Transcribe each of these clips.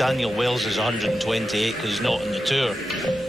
Daniel Wells is 128 because he's not on the tour.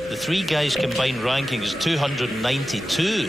The three guys' combined ranking is 292.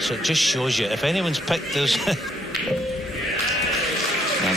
So it just shows you if anyone's picked those. and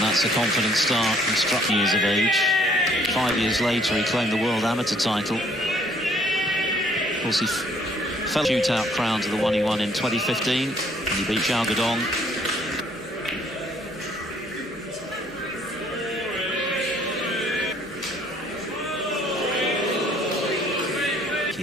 that's a confident start. He struck years of age. Five years later, he claimed the world amateur title. Of course, he fell shootout crown to the one he won in 2015, and he beat Zhao Guodong.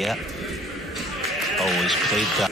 Yeah. Always played that.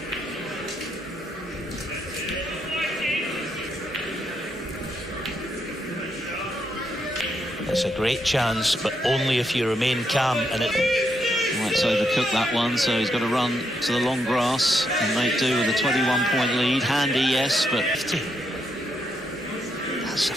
It's a great chance, but only if you remain calm and it. Might overcook that one, so he's got to run to the long grass and make do with a 21-point lead. Handy, yes, but... That's a...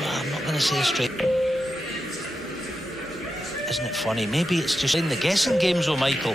Well, I'm not going to say straight... Isn't it funny? Maybe it's just in the guessing games, or Michael.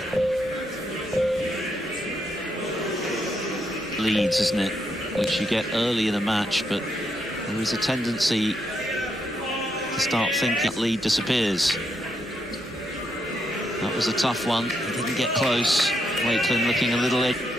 Leads, isn't it? Which you get early in a match, but there is a tendency to start thinking that lead disappears. That was a tough one. He didn't get close. Wakelin looking a little edgy.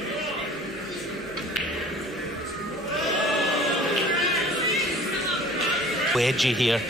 edgy here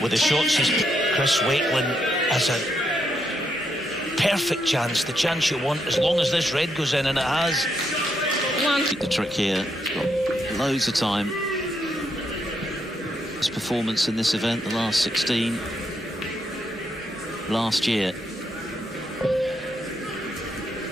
with the shots. Chris Wakelin has a perfect chance, the chance you want, as long as this red goes in, and it has. The trick here, got loads of time. His performance in this event, the last 16, last year.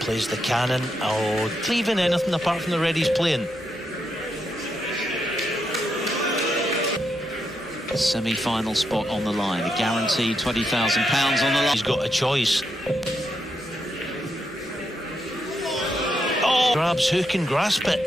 Plays the cannon. Oh, leaving anything apart from the red he's playing. Semi-final spot on the line, a guaranteed £20,000 on the line. He's got a choice. Oh, grabs who can grasp it.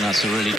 That's a really...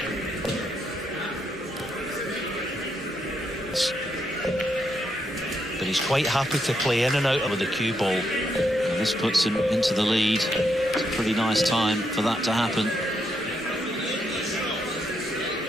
But he's quite happy to play in and out with the cue ball. And this puts him into the lead. It's a pretty nice time for that to happen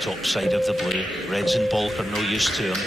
top side of the blue. Reds and Baulk are no use to him.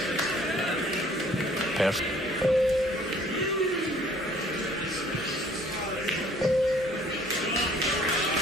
Perfect.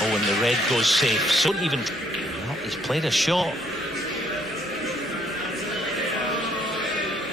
Oh, and the red goes safe. So even... Well, he's played a shot.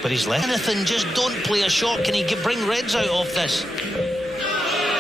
But he's left. Anything, just don't play a shot. Can he bring reds out of this?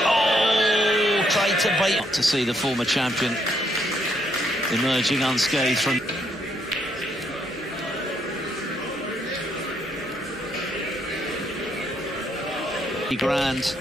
Oh, tried to bite. To see the former champion emerging unscathed from... grand